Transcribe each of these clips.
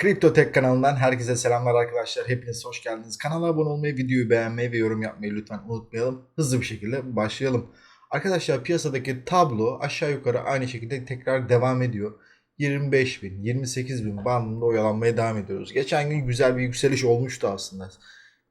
Kripto Tek kanalından herkese selamlar arkadaşlar. Hepiniz hoş geldiniz. Kanala abone olmayı, videoyu beğenmeyi ve yorum yapmayı lütfen unutmayalım. Hızlı bir şekilde başlayalım. Arkadaşlar piyasadaki tablo aşağı yukarı aynı şekilde tekrar devam ediyor. 25 bin, 28 bin bandında oyalanmaya devam ediyoruz. Geçen gün güzel bir yükseliş olmuştu aslında.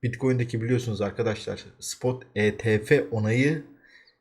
Bitcoin'deki biliyorsunuz arkadaşlar spot ETF onayı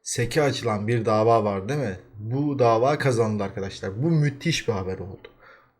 seke açılan bir dava var değil mi? Bu dava kazanıldı arkadaşlar. Bu müthiş bir haber oldu.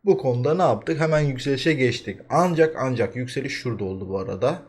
Bu konuda ne yaptık? Hemen yükselişe geçtik. Ancak ancak yükseliş şurada oldu bu arada.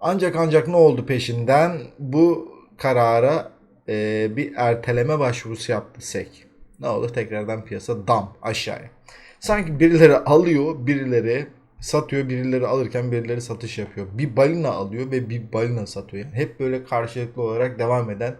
Ancak ancak ne oldu peşinden? Bu karara e, bir erteleme başvurusu yaptı SEC. Ne oldu? Tekrardan piyasa dam aşağıya. Sanki birileri alıyor, birileri satıyor, birileri alırken birileri satış yapıyor. Bir balina alıyor ve bir balina satıyor. Yani hep böyle karşılıklı olarak devam eden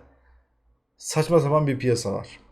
saçma sapan bir piyasa var.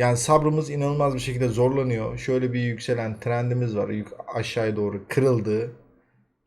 Yani sabrımız inanılmaz bir şekilde zorlanıyor. Şöyle bir yükselen trendimiz var. Yük- Aşağıya doğru kırıldı.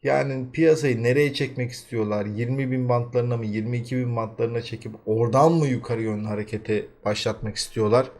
Yani piyasayı nereye çekmek istiyorlar? 20 bin bantlarına mı 22 bin bantlarına çekip oradan mı yukarı yönlü hareketi başlatmak istiyorlar?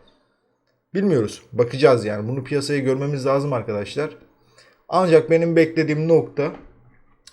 Bilmiyoruz. Bakacağız yani. Bunu piyasayı görmemiz lazım arkadaşlar. Ancak benim beklediğim nokta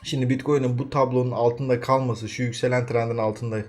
şimdi Bitcoin'in bu tablonun altında kalması, şu yükselen trendin altında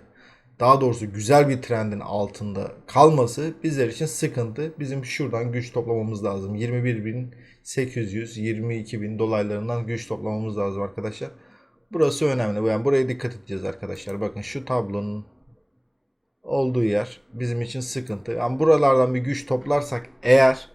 daha doğrusu güzel bir trendin altında kalması bizler için sıkıntı. Bizim şuradan güç toplamamız lazım. 21.800, 22.000 dolaylarından güç toplamamız lazım arkadaşlar. Burası önemli. Yani buraya dikkat edeceğiz arkadaşlar. Bakın şu tablonun olduğu yer bizim için sıkıntı. Yani buralardan bir güç toplarsak eğer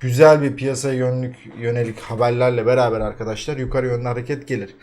güzel bir piyasaya yönelik, yönelik haberlerle beraber arkadaşlar yukarı yönlü hareket gelir.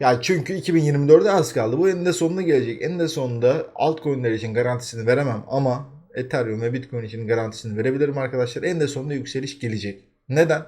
Ya çünkü 2024'de az kaldı. Bu eninde sonuna gelecek. Eninde sonunda altcoin'ler için garantisini veremem ama Ethereum ve Bitcoin için garantisini verebilirim arkadaşlar. Eninde sonunda yükseliş gelecek. Neden?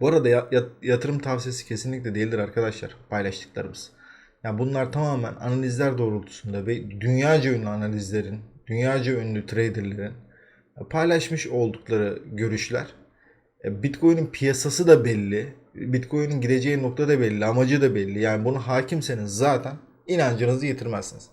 Bu arada ya- ya- yatırım tavsiyesi kesinlikle değildir arkadaşlar paylaştıklarımız. Yani bunlar tamamen analizler doğrultusunda ve dünyaca ünlü analizlerin, dünyaca ünlü traderlerin paylaşmış oldukları görüşler. E, Bitcoin'in piyasası da belli. Bitcoin'in gideceği nokta da belli. Amacı da belli. Yani bunu hakimseniz zaten inancınızı yitirmezsiniz.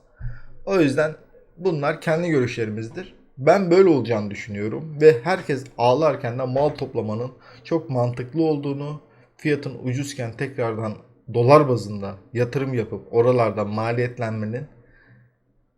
O yüzden bunlar kendi görüşlerimizdir. Ben böyle olacağını düşünüyorum. Ve herkes ağlarken de mal toplamanın çok mantıklı olduğunu, fiyatın ucuzken tekrardan dolar bazında yatırım yapıp oralardan maliyetlenmenin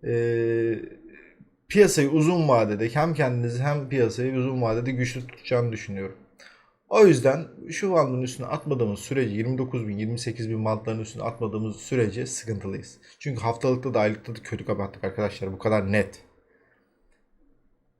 eee piyasayı uzun vadede hem kendinizi hem piyasayı uzun vadede güçlü tutacağını düşünüyorum. O yüzden şu bandın üstüne atmadığımız sürece 29 bin 28 bin bantların üstüne atmadığımız sürece sıkıntılıyız. Çünkü haftalıkta da aylıkta da kötü kapattık arkadaşlar bu kadar net.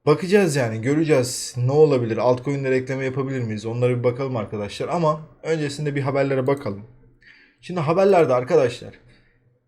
Bakacağız yani göreceğiz ne olabilir altcoin'lere ekleme yapabilir miyiz onlara bir bakalım arkadaşlar ama öncesinde bir haberlere bakalım. Şimdi haberlerde arkadaşlar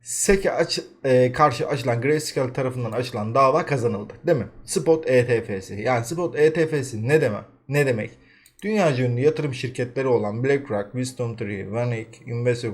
SEC'e aç, e, karşı açılan Grayscale tarafından açılan dava kazanıldı. Değil mi? Spot ETF'si. Yani Spot ETF'si ne demek? Ne demek? Dünyaca ünlü yatırım şirketleri olan BlackRock, WisdomTree, Vanik, Investor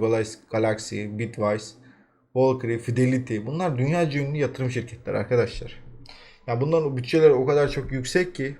Galaxy, Bitwise, Valkyrie, Fidelity bunlar dünyaca ünlü yatırım şirketleri arkadaşlar. Yani bunların bütçeleri o kadar çok yüksek ki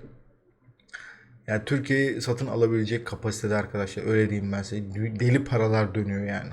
yani Türkiye'yi satın alabilecek kapasitede arkadaşlar öyle diyeyim ben size. Deli paralar dönüyor yani.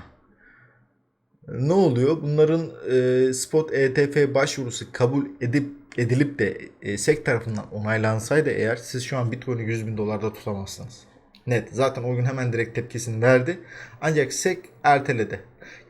Ne oluyor? Bunların e, spot ETF başvurusu kabul edip edilip de e, SEC tarafından onaylansaydı eğer siz şu an Bitcoin'i 100 bin dolarda tutamazsınız. Net. Zaten o gün hemen direkt tepkisini verdi. Ancak SEC erteledi.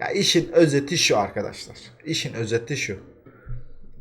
Ya işin özeti şu arkadaşlar. İşin özeti şu.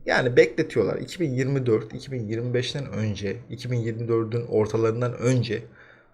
Yani bekletiyorlar. 2024, 2025'ten önce, 2024'ün ortalarından önce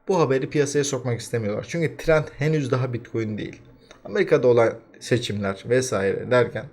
bu haberi piyasaya sokmak istemiyorlar. Çünkü trend henüz daha Bitcoin değil. Amerika'da olan seçimler vesaire derken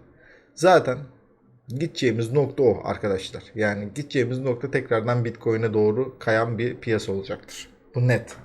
zaten gideceğimiz nokta o arkadaşlar. Yani gideceğimiz nokta tekrardan Bitcoin'e doğru kayan bir piyasa olacaktır. Bu net.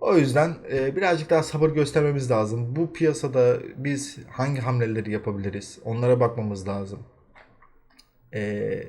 O yüzden e, birazcık daha sabır göstermemiz lazım. Bu piyasada biz hangi hamleleri yapabiliriz? Onlara bakmamız lazım. E,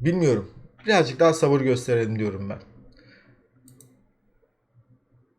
bilmiyorum. Birazcık daha sabır gösterelim diyorum ben.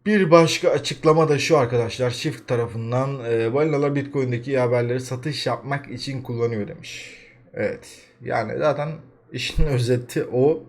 Bir başka açıklama da şu arkadaşlar. Shift tarafından e, balinalar Bitcoin'deki haberleri satış yapmak için kullanıyor demiş. Evet. Yani zaten işin özeti o.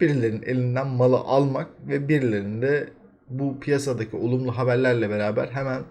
Birilerinin elinden malı almak ve birilerinin de bu piyasadaki olumlu haberlerle beraber hemen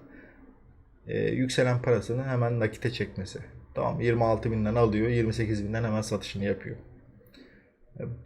e, yükselen parasını hemen nakite çekmesi. Tamam 26 binden alıyor 28 binden hemen satışını yapıyor.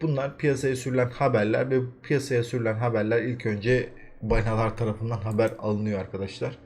Bunlar piyasaya sürülen haberler ve piyasaya sürülen haberler ilk önce balinalar tarafından haber alınıyor arkadaşlar.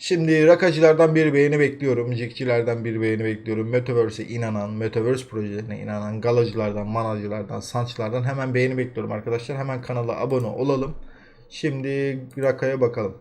Şimdi rakacılardan bir beğeni bekliyorum. Cikçilerden bir beğeni bekliyorum. Metaverse'e inanan, Metaverse projelerine inanan, galacılardan, manacılardan, sançlardan hemen beğeni bekliyorum arkadaşlar. Hemen kanala abone olalım. Şimdi Raka'ya bakalım.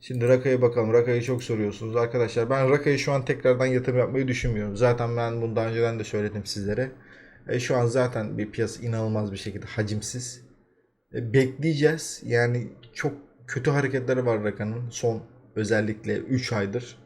Şimdi Raka'ya bakalım. Raka'yı çok soruyorsunuz arkadaşlar. Ben Raka'yı şu an tekrardan yatırım yapmayı düşünmüyorum. Zaten ben bunu daha önceden de söyledim sizlere. E, şu an zaten bir piyasa inanılmaz bir şekilde hacimsiz. E, bekleyeceğiz. Yani çok kötü hareketleri var Raka'nın son özellikle 3 aydır.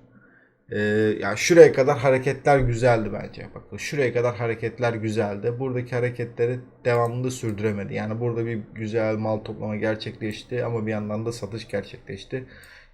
E, ya şuraya kadar hareketler güzeldi bence. Bakın şuraya kadar hareketler güzeldi. Buradaki hareketleri devamlı sürdüremedi. Yani burada bir güzel mal toplama gerçekleşti ama bir yandan da satış gerçekleşti.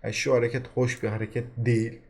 Yani şu hareket hoş bir hareket değil.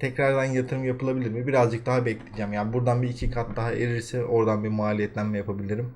Tekrardan yatırım yapılabilir mi? Birazcık daha bekleyeceğim. Yani buradan bir iki kat daha erirse oradan bir maliyetlenme yapabilirim.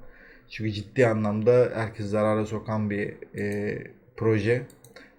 Çünkü ciddi anlamda herkes zarara sokan bir e, proje.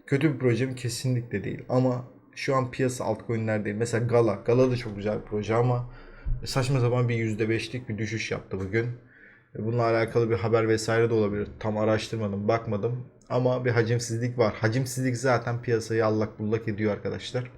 Kötü bir proje mi? Kesinlikle değil. Ama şu an piyasa altcoin'ler değil. Mesela Gala. Gala da çok güzel bir proje ama saçma sapan bir %5'lik bir düşüş yaptı bugün. Bununla alakalı bir haber vesaire de olabilir. Tam araştırmadım, bakmadım. Ama bir hacimsizlik var. Hacimsizlik zaten piyasayı allak bullak ediyor arkadaşlar.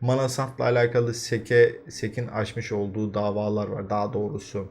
Manasant'la alakalı Seke, Sek'in açmış olduğu davalar var. Daha doğrusu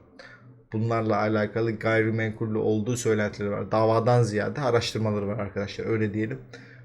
bunlarla alakalı gayrimenkullü olduğu söylentileri var. Davadan ziyade araştırmaları var arkadaşlar. Öyle diyelim.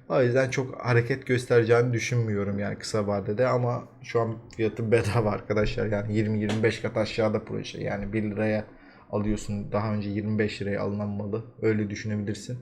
O yüzden çok hareket göstereceğini düşünmüyorum yani kısa vadede ama şu an fiyatı bedava arkadaşlar. Yani 20-25 kat aşağıda proje. Yani 1 liraya alıyorsun. Daha önce 25 liraya alınan malı. Öyle düşünebilirsin.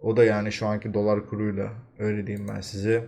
O da yani şu anki dolar kuruyla öyle diyeyim ben size.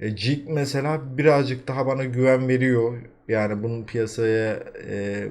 E, Jig mesela birazcık daha bana güven veriyor. Yani bunun piyasaya e,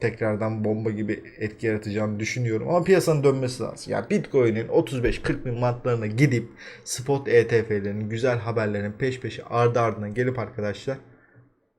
tekrardan bomba gibi etki yaratacağını düşünüyorum. Ama piyasanın dönmesi lazım. Yani Bitcoin'in 35-40 bin mantlarına gidip spot ETF'lerin güzel haberlerin peş peşe ardı ardına gelip arkadaşlar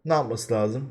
ne yapması lazım?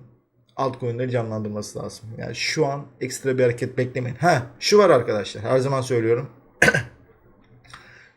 Altcoin'leri canlandırması lazım. Yani şu an ekstra bir hareket beklemeyin. Ha, şu var arkadaşlar. Her zaman söylüyorum.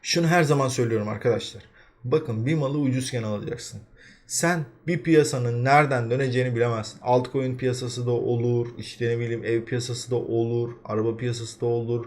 Şunu her zaman söylüyorum arkadaşlar. Bakın bir malı ucuzken alacaksın. Sen bir piyasanın nereden döneceğini bilemezsin. Altcoin piyasası da olur, işte ne bileyim ev piyasası da olur, araba piyasası da olur.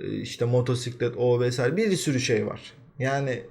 e, işte motosiklet o vesaire bir sürü şey var. Yani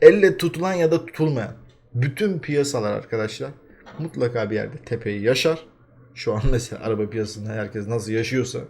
elle tutulan ya da tutulmayan bütün piyasalar arkadaşlar mutlaka bir yerde tepeyi yaşar. Şu an mesela araba piyasasında herkes nasıl yaşıyorsa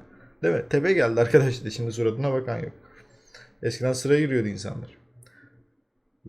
değil mi? Tepe geldi arkadaşlar şimdi suratına bakan yok. Eskiden sıraya giriyordu insanlar.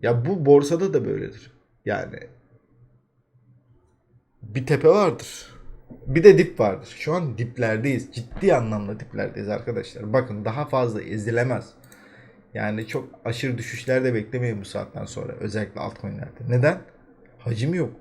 Ya bu borsada da böyledir. Yani bir tepe vardır. Bir de dip vardır. Şu an diplerdeyiz. Ciddi anlamda diplerdeyiz arkadaşlar. Bakın daha fazla ezilemez. Yani çok aşırı düşüşler de beklemeyin bu saatten sonra. Özellikle altcoin'lerde. Neden? Hacim yok.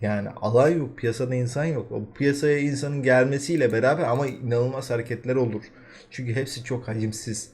Yani alan yok. Piyasada insan yok. O piyasaya insanın gelmesiyle beraber ama inanılmaz hareketler olur. Çünkü hepsi çok hacimsiz.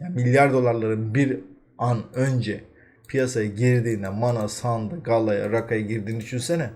Yani milyar dolarların bir an önce piyasaya girdiğinde mana, sandı, galaya, rakaya girdiğini düşünsene.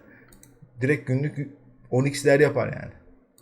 Direkt günlük 10x'ler yapar yani.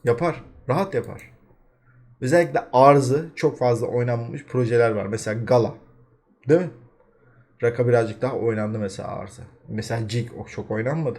Yapar. Rahat yapar. Özellikle arzı çok fazla oynanmış projeler var. Mesela Gala. Değil mi? Raka birazcık daha oynandı mesela arzı. Mesela Jig o çok oynanmadı.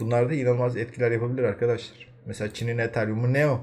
Bunlar da inanılmaz etkiler yapabilir arkadaşlar. Mesela Çin'in Ethereum'u Neo.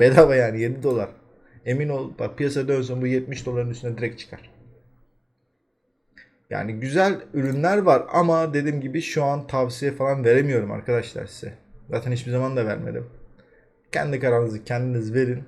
Bedava yani 7 dolar. Emin ol bak piyasa dönsün bu 70 doların üstüne direkt çıkar. Yani güzel ürünler var ama dediğim gibi şu an tavsiye falan veremiyorum arkadaşlar size. Zaten hiçbir zaman da vermedim. Kendi kararınızı kendiniz verin.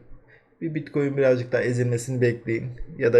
Bir Bitcoin birazcık daha ezilmesini bekleyin. Ya da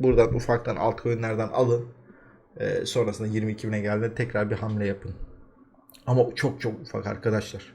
buradan ufaktan altcoin'lerden alın. Ee, sonrasında 22 bine geldiğinde tekrar bir hamle yapın. Ama çok çok ufak arkadaşlar.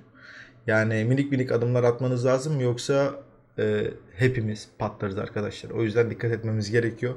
Yani minik minik adımlar atmanız lazım yoksa e, hepimiz patlarız arkadaşlar. O yüzden dikkat etmemiz gerekiyor.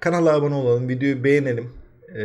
Kanala abone olalım, videoyu beğenelim. E,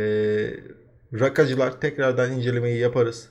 rakacılar tekrardan incelemeyi yaparız.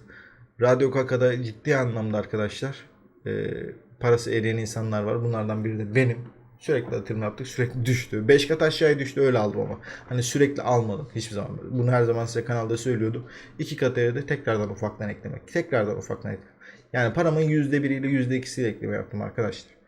Radyo Kaka'da ciddi anlamda arkadaşlar e, parası eriyen insanlar var. Bunlardan biri de benim. Sürekli atırım yaptık. Sürekli düştü. 5 kat aşağıya düştü öyle aldım ama. Hani sürekli almadım hiçbir zaman. Bunu her zaman size kanalda söylüyordum. 2 kat eridi tekrardan ufaktan eklemek. Tekrardan ufaktan eklemek. Yani paramın %1 ile %2'siyle ekleme yaptım arkadaşlar.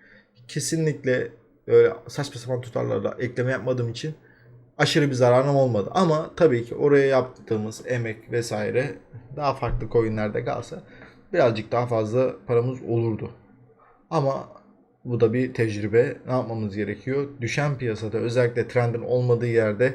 Kesinlikle öyle saçma sapan tutarlarla ekleme yapmadığım için aşırı bir zararım olmadı. Ama tabii ki oraya yaptığımız emek vesaire daha farklı coinlerde kalsa birazcık daha fazla paramız olurdu. Ama bu da bir tecrübe. Ne yapmamız gerekiyor? Düşen piyasada özellikle trendin olmadığı yerde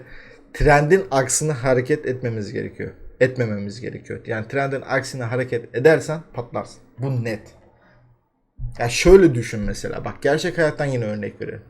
trendin aksine hareket etmemiz gerekiyor. Etmememiz gerekiyor. Yani trendin aksine hareket edersen patlarsın. Bu net. Ya şöyle düşün mesela. Bak gerçek hayattan yine örnek verelim.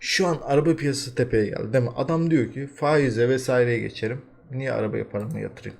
Şu an araba piyasası tepeye geldi değil mi? Adam diyor ki faize vesaireye geçerim. Niye arabaya paramı yatırayım?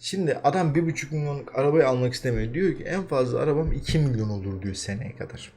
Şimdi adam 1,5 milyonluk arabayı almak istemiyor. Diyor ki en fazla arabam 2 milyon olur diyor seneye kadar.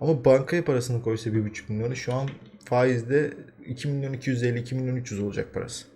Ama bankaya parasını koysa 1,5 milyonu şu an faizde 2 milyon 250 2 milyon 300 olacak parası.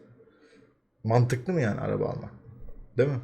Mantıklı mı yani araba almak? Değil mi?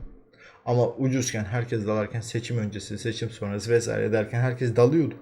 Ama ucuzken herkes dalarken seçim öncesi, seçim sonrası vesaire derken herkes dalıyordu.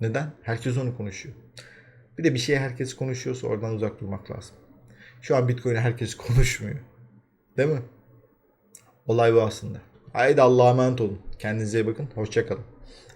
Neden? Herkes onu konuşuyor. Bir de bir şeye herkes konuşuyorsa oradan uzak durmak lazım. Şu an Bitcoin'e herkes konuşmuyor. Değil mi? Olay bu aslında. Haydi Allah'a emanet olun. Kendinize iyi bakın. Hoşçakalın.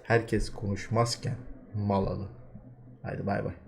Herkes konuşmazken mal alın. Haydi bay bay.